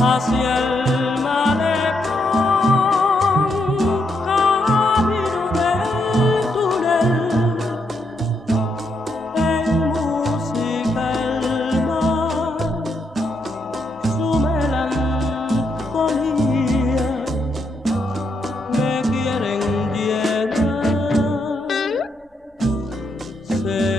hacia el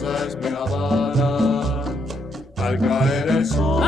es mi al caer el sol.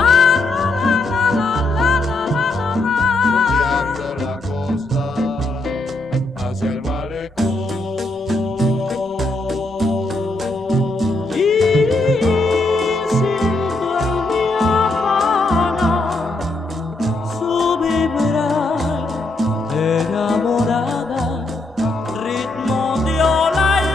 La costa hacia el malecón.